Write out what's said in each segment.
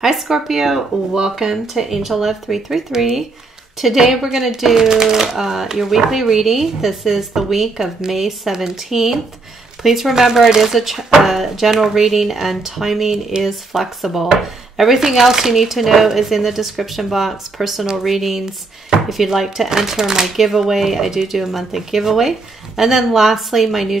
Hi Scorpio, welcome to Angel Love 333. Today we're going to do uh, your weekly reading. This is the week of May 17th. Please remember it is a uh, general reading and timing is flexible. Everything else you need to know is in the description box, personal readings. If you'd like to enter my giveaway, I do do a monthly giveaway. And then lastly, my new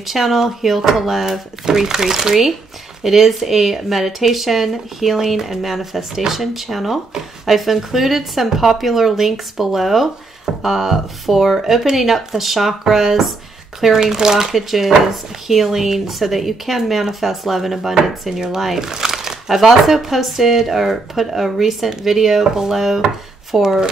channel, Heal to Love 333. It is a meditation, healing, and manifestation channel. I've included some popular links below uh, for opening up the chakras, clearing blockages, healing, so that you can manifest love and abundance in your life. I've also posted or put a recent video below for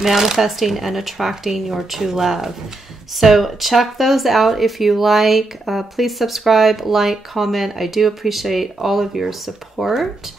manifesting and attracting your true love. So check those out if you like. Uh, please subscribe, like, comment. I do appreciate all of your support.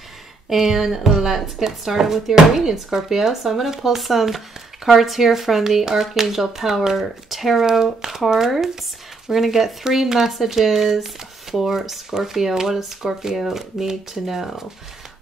And let's get started with your reading, Scorpio. So I'm going to pull some cards here from the Archangel Power Tarot cards. We're going to get three messages for Scorpio. What does Scorpio need to know?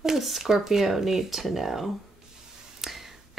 What does Scorpio need to know?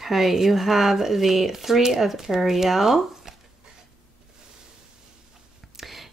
Okay, you have the Three of Ariel.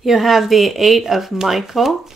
You have the Eight of Michael.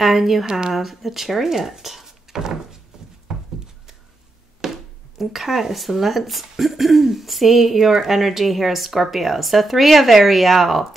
And you have the Chariot. Okay, so let's see your energy here, Scorpio. So three of Ariel.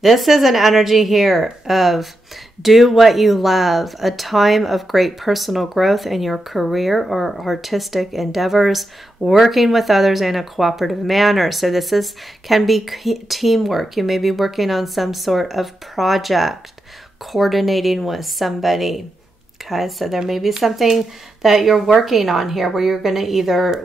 This is an energy here of do what you love, a time of great personal growth in your career or artistic endeavors, working with others in a cooperative manner. So this is can be teamwork. You may be working on some sort of project, coordinating with somebody. Okay, so there may be something that you're working on here where you're going to either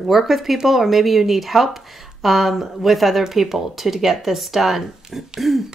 work with people or maybe you need help um, with other people to, to get this done.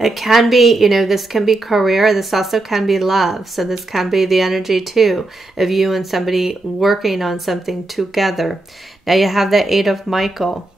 It can be, you know, this can be career. This also can be love. So this can be the energy too of you and somebody working on something together. Now you have the Eight of Michael.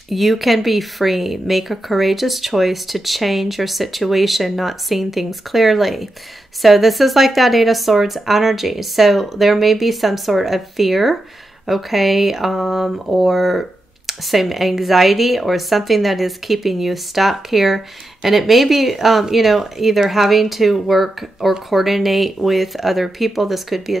You can be free. Make a courageous choice to change your situation, not seeing things clearly. So this is like that Eight of Swords energy. So there may be some sort of fear, okay, um, or some anxiety or something that is keeping you stuck here. And it may be, um, you know, either having to work or coordinate with other people. This could be a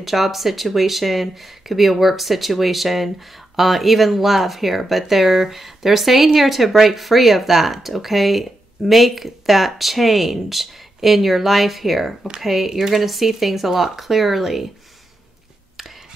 job situation, could be a work situation, uh, even love here. But they're they're saying here to break free of that. Okay, make that change in your life here. Okay, you're going to see things a lot clearly.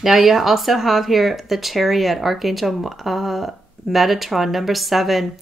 Now you also have here the chariot, Archangel uh, Metatron. Number seven,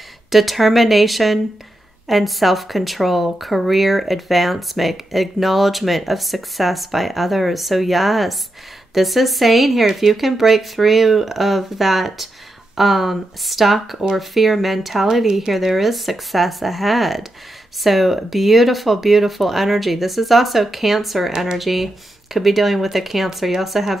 determination and self control, career advancement, acknowledgement of success by others. So, yes, this is saying here if you can break through of that um, stuck or fear mentality here, there is success ahead. So, beautiful, beautiful energy. This is also Cancer energy could be dealing with a Cancer. You also have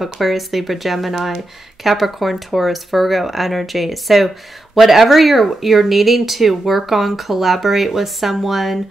Aquarius, Libra, Gemini, Capricorn, Taurus, Virgo energy. So whatever you're you're needing to work on, collaborate with someone.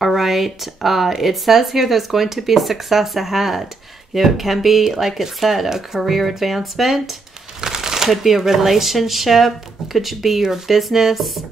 All right. Uh, it says here there's going to be success ahead. You know, it can be like it said, a career advancement. Could be a relationship. Could be your business.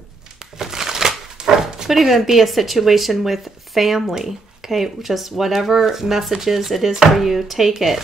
Could even be a situation with family. Okay, just whatever messages it is for you, take it.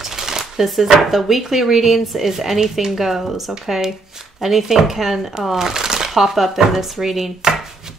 This is the weekly readings is anything goes, okay? Anything can uh, pop up in this reading.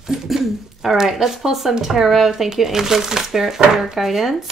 All right, let's pull some tarot. Thank you, angels and spirit, for your guidance.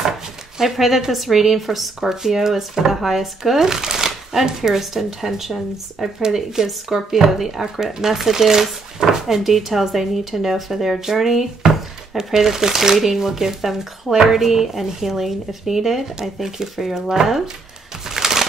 I pray that this reading for Scorpio is for the highest good and purest intentions. I pray that you give Scorpio the accurate messages and details they need to know for their journey. I pray that this reading will give them clarity and healing if needed. I thank you for your love,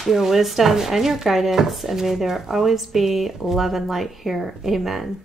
your wisdom, and your guidance, and may there always be love and light here. Amen.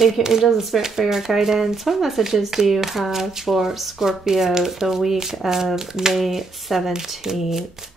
Thank you, angels and spirit, for your guidance. What messages do you have for Scorpio the week of May 17th?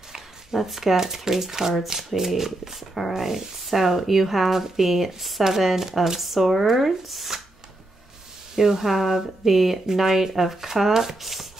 Let's get three cards, please. All right. So you have the Seven of Swords. You have the Knight of Cups.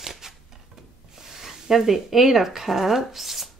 You have the Eight of Cups.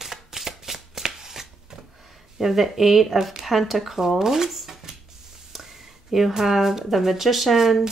You have the Eight of Pentacles. You have the Magician.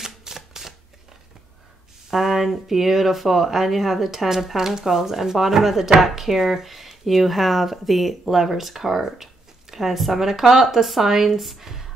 And beautiful. And you have the Ten of Pentacles. And bottom of the deck here, you have the Lovers card. Okay, so I'm going to call out the signs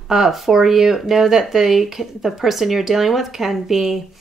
uh, for you. Know that the the person you're dealing with can be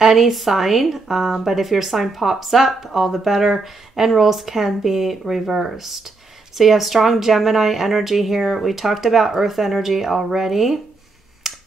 any sign, um, but if your sign pops up, all the better. And roles can be reversed. So you have strong Gemini energy here. We talked about Earth energy already.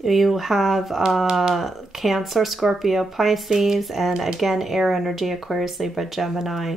You have uh, Cancer, Scorpio, Pisces, and again, air energy, Aquarius, Libra, Gemini.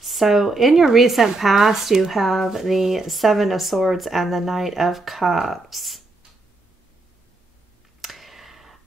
So in your recent past, you have the Seven of Swords and the Knight of Cups.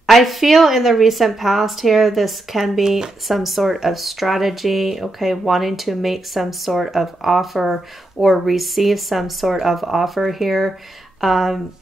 I feel in the recent past here, this can be some sort of strategy, okay, wanting to make some sort of offer or receive some sort of offer here. Um,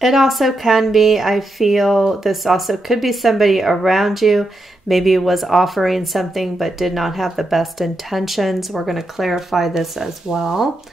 it also can be, I feel, this also could be somebody around you, maybe was offering something but did not have the best intentions. We're going to clarify this as well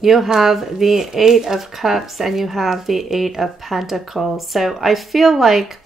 you have the Eight of Cups and you have the Eight of Pentacles. So I feel like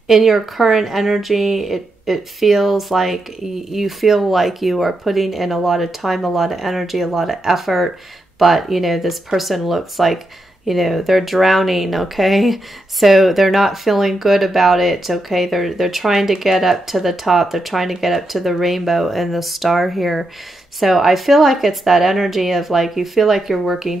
in your current energy, it it feels like you feel like you are putting in a lot of time, a lot of energy, a lot of effort, but you know this person looks like you know they're drowning okay? So they're not feeling good about it okay? They're they're trying to get up to the top. They're trying to get up to the rainbow and the star here. So i feel like it's that energy of like you feel like you're working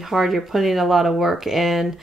hard you're putting a lot of work in.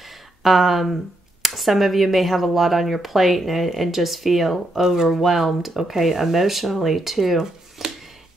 Um, some of you may have a lot on your plate and, and just feel overwhelmed okay emotionally too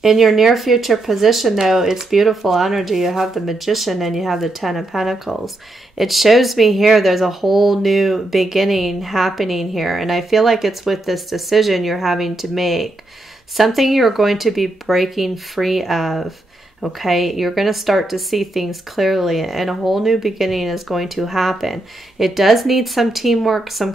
in your near future position, though, it's beautiful energy. You have the Magician and you have the Ten of Pentacles. It shows me here there's a whole new beginning happening here. And I feel like it's with this decision you're having to make. Something you're going to be breaking free of. Okay, you're going to start to see things clearly, and a whole new beginning is going to happen. It does need some teamwork, some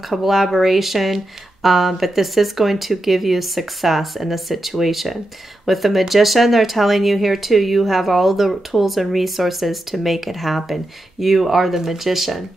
collaboration, um, but this is going to give you success in the situation. With the magician, they're telling you here too, you have all the tools and resources to make it happen. You are the magician.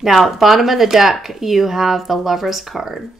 Now, bottom of the deck, you have the lover's card.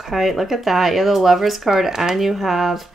Okay, look at that. You have the lover's card and you have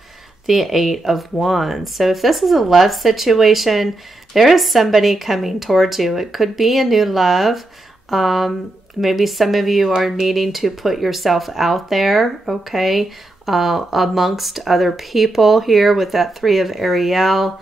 the eight of wands. So if this is a love situation, there is somebody coming towards you. It could be a new love. Um, Maybe some of you are needing to put yourself out there, okay, uh, amongst other people here with that three of Ariel.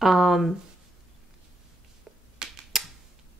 Um,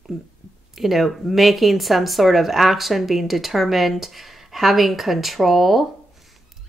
you know, making some sort of action, being determined, having control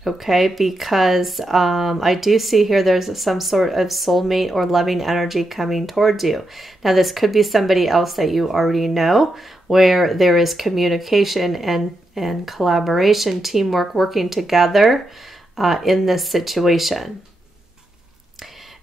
okay because um, i do see here there's some sort of soulmate or loving energy coming towards you. Now this could be somebody else that you already know where there is communication and and collaboration teamwork working together uh, in this situation.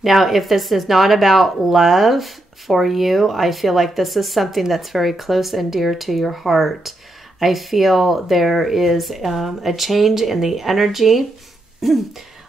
Now if this is not about love for you i feel like this is something that's very close and dear to your heart I feel there is um, a change in the energy.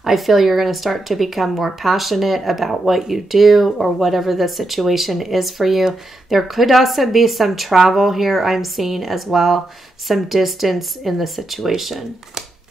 I feel you're going to start to become more passionate about what you do or whatever the situation is for you. There could also be some travel here, I'm seeing as well, some distance in the situation.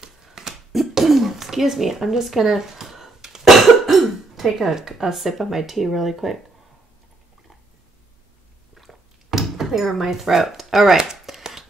Excuse me, I'm just going to take a, a sip of my tea really quick. Clear my throat. All right.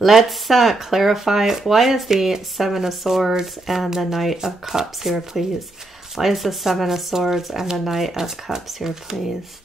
Let's uh, clarify why is the Seven of Swords and the Knight of Cups here, please? Why is the Seven of Swords and the Knight of Cups here, please?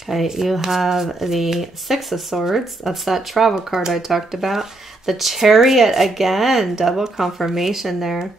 Okay, you have the Six of Swords. That's that travel card I talked about. The Chariot again, double confirmation there.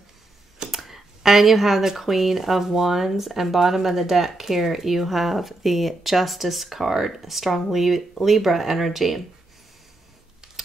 And you have the Queen of Wands. And bottom of the deck here, you have the Justice card, strong Libra energy.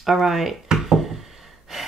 All right.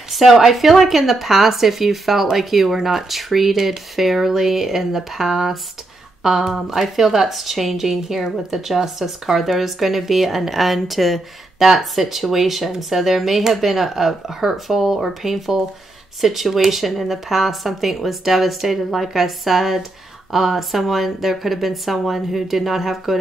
So I feel like in the past, if you felt like you were not treated fairly in the past, Um, I feel that's changing here with the Justice card. There's going to be an end to that situation. So there may have been a, a hurtful or painful situation in the past. Something was devastated, like I said. Uh, someone there could have been someone who did not have good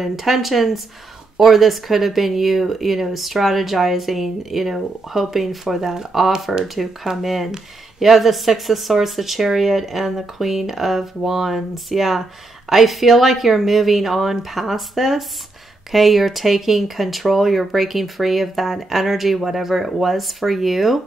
intentions, or this could have been you, you know, strategizing, you know, hoping for that offer to come in. You have the Six of Swords, the Chariot, and the Queen of Wands. Yeah. I feel like you're moving on past this. Okay, you're taking control, you're breaking free of that energy, whatever it was for you.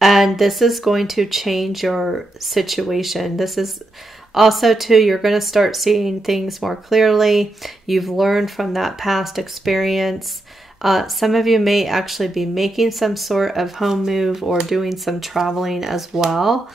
And this is going to change your situation. This is also, too, you're going to start seeing things more clearly. You've learned from that past experience. Uh, some of you may actually be making some sort of home move or doing some traveling as well.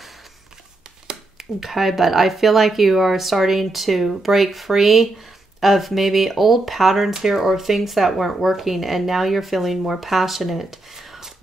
Okay, but I feel like you are starting to break free of maybe old patterns here or things that weren't working, and now you're feeling more passionate.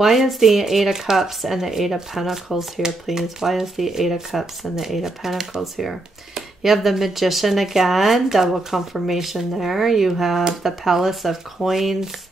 Why is the Eight of Cups and the Eight of Pentacles here, please? Why is the Eight of Cups and the Eight of Pentacles here? You have the Magician again, double confirmation there. You have the Palace of Coins.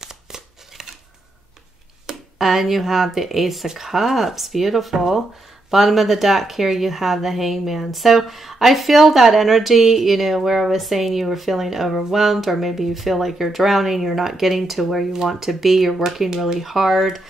And you have the Ace of Cups. Beautiful. Bottom of the deck here, you have the hangman. So I feel that energy, you know, where I was saying you were feeling overwhelmed, or maybe you feel like you're drowning, you're not getting to where you want to be, you're working really hard.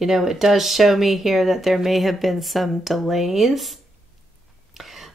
You know, it does show me here that there may have been some delays.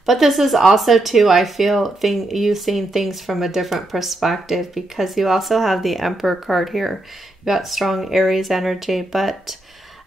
But this is also too, I feel thing you seeing things from a different perspective because you also have the Emperor card here. You got strong Aries energy, but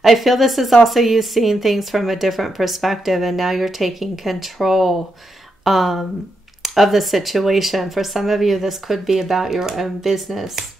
I feel this is also you seeing things from a different perspective, and now you're taking control um, of the situation. For some of you, this could be about your own business.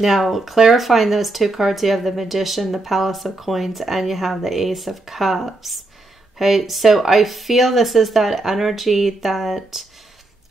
Now, clarifying those two cards, you have the Magician, the Palace of Coins, and you have the Ace of Cups. Okay, so I feel this is that energy that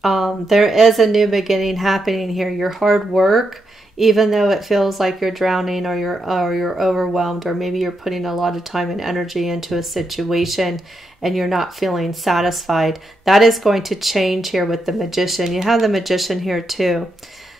um, there is a new beginning happening here. Your hard work even though it feels like you're drowning or you're or you're overwhelmed or maybe you're putting a lot of time and energy into a situation and you're not feeling satisfied that is going to change here with the magician you have the magician here too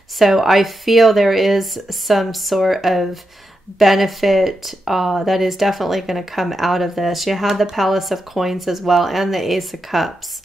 so i feel there is some sort of benefit uh, that is definitely going to come out of this you have the palace of coins as well and the ace of cups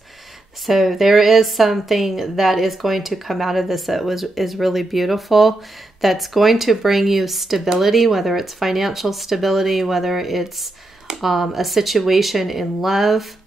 so there is something that is going to come out of this that was is really beautiful. That's going to bring you stability, whether it's financial stability, whether it's um, a situation in love.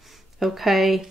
Okay.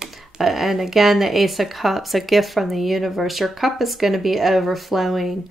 And again, the Ace of Cups, a gift from the universe. Your cup is going to be overflowing.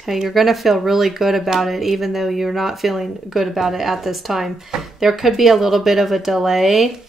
Okay, you're going to feel really good about it, even though you're not feeling good about it at this time. There could be a little bit of a delay,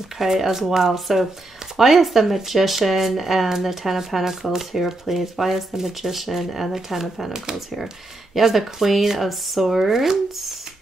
okay, as well. So why is the Magician and the Ten of Pentacles here, please? Why is the Magician and the Ten of Pentacles here? You have the Queen of Swords.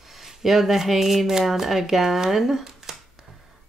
You have the Hanging Man again.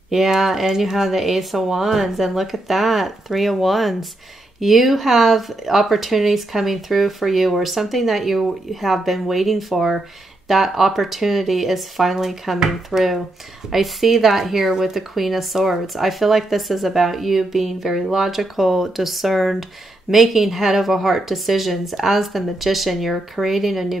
Yeah, and you have the Ace of Wands. And look at that, Three of Wands. You have opportunities coming through for you or something that you have been waiting for that opportunity is finally coming through. I see that here with the Queen of Swords. I feel like this is about you being very logical, discerned, making head over heart decisions. As the magician, you're creating a new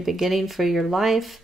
beginning for your life.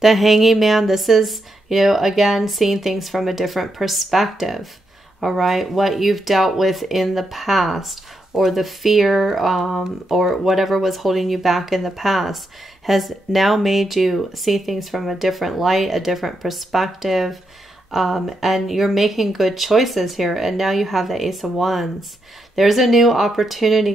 The hanging man, this is, you know, again, seeing things from a different perspective. All right, what you've dealt with in the past or the fear um, or whatever was holding you back in the past has now made you see things from a different light, a different perspective. Um, and you're making good choices here. And now you have the Ace of Wands. There's a new opportunity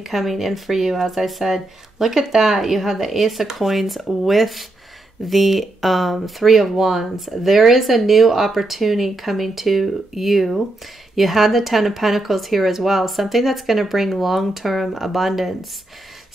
coming in for you. As I said, look at that. You have the Ace of Coins with the um, Three of Wands. There is a new opportunity coming to you. You had the Ten of Pentacles here as well, something that's going to bring long term abundance.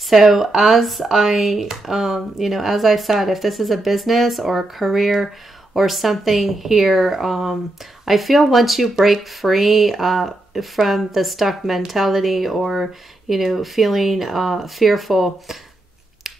So, as I, um, you know, as I said, if this is a business or a career or something here, um, I feel once you break free uh, from the stuck mentality or, you know, feeling uh, fearful,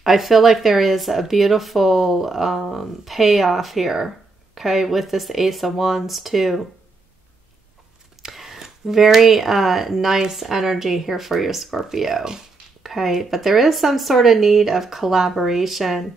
I feel like there is a beautiful um, payoff here, okay, with this Ace of Wands too. Very uh, nice energy here for your Scorpio. Okay, but there is some sort of need of collaboration,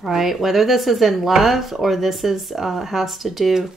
right? Whether this is in love or this is uh, has to do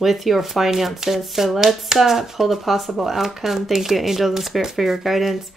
with your finances. So let's uh, pull the possible outcome. Thank you, angels and spirit, for your guidance.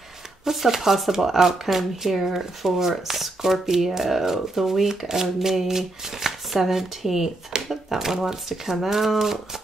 What's the possible outcome here for Scorpio the week of May 17th? that one wants to come out.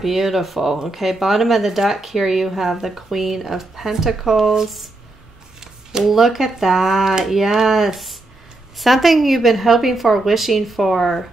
Beautiful. Okay, bottom of the deck here you have the Queen of Pentacles. Look at that. Yes. Something you've been hoping for, wishing for.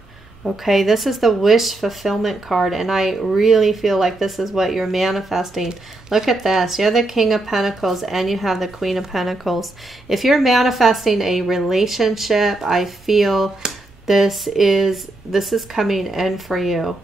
Okay, this is the wish fulfillment card, and I really feel like this is what you're manifesting. Look at this. You have the King of Pentacles and you have the Queen of Pentacles. If you're manifesting a relationship, I feel this is this is coming in for you.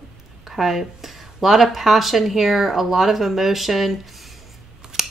Okay. A lot of passion here, a lot of emotion,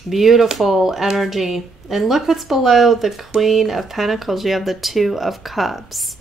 beautiful energy. And look what's below the Queen of Pentacles. You have the Two of Cups.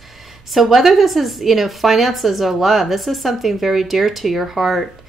So whether this is, you know, finances or love, this is something very dear to your heart.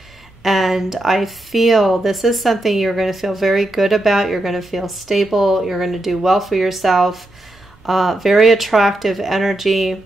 And I feel this is something you're going to feel very good about. You're going to feel stable. You're going to do well for yourself. Uh, very attractive energy.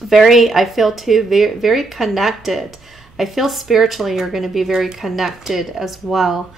Very, I feel too, very, very connected. I feel spiritually you're going to be very connected as well.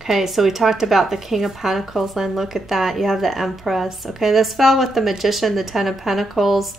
Okay, so we talked about the King of Pentacles, and look at that. You have the Empress. Okay, this fell with the Magician, the Ten of Pentacles.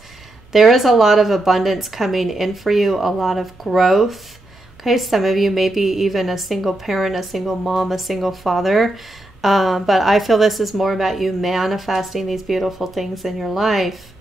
There is a lot of abundance coming in for you, a lot of growth. Okay, some of you may be even a single parent, a single mom, a single father. Um, but I feel this is more about you manifesting these beautiful things in your life.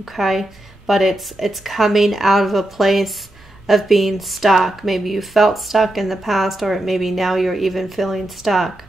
Okay, but it's it's coming out of a place of being stuck. Maybe you felt stuck in the past, or maybe now you're even feeling stuck.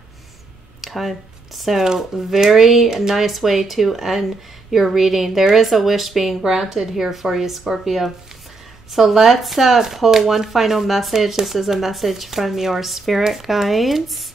Okay, so very nice way to end your reading. There is a wish being granted here for you, Scorpio. So let's uh, pull one final message. This is a message from your spirit guides.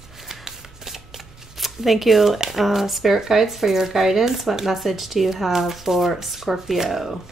Thank you, uh, spirit guides, for your guidance. What message do you have for Scorpio?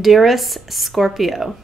Dearest Scorpio,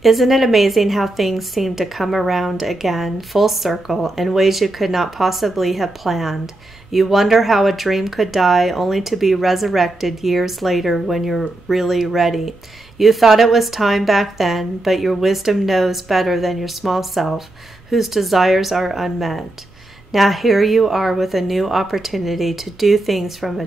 isn't it amazing how things seem to come around again, full circle, in ways you could not possibly have planned? You wonder how a dream could die only to be resurrected years later when you're really ready. You thought it was time back then, but your wisdom knows better than your small self, whose desires are unmet. Now here you are with a new opportunity to do things from a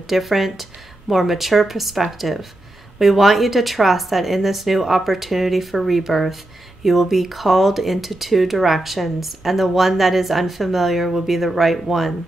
different, more mature perspective. We want you to trust that in this new opportunity for rebirth, you will be called into two directions, and the one that is unfamiliar will be the right one.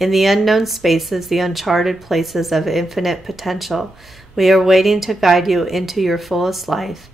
In the unknown spaces, the uncharted places of infinite potential, we are waiting to guide you into your fullest life.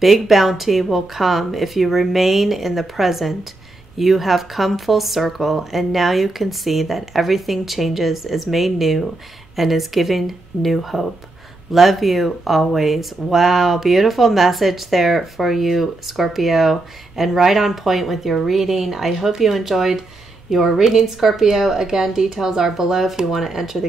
Big bounty will come if you remain in the present. You have come full circle, and now you can see that everything changes, is made new, and is giving new hope. Love you always. Wow, beautiful message there for you, Scorpio, and right on point with your reading. I hope you enjoyed your reading, Scorpio. Again, details are below if you want to enter the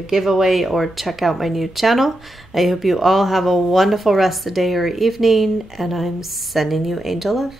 giveaway or check out my new channel. I hope you all have a wonderful rest of the day or evening, and I'm sending you angel love.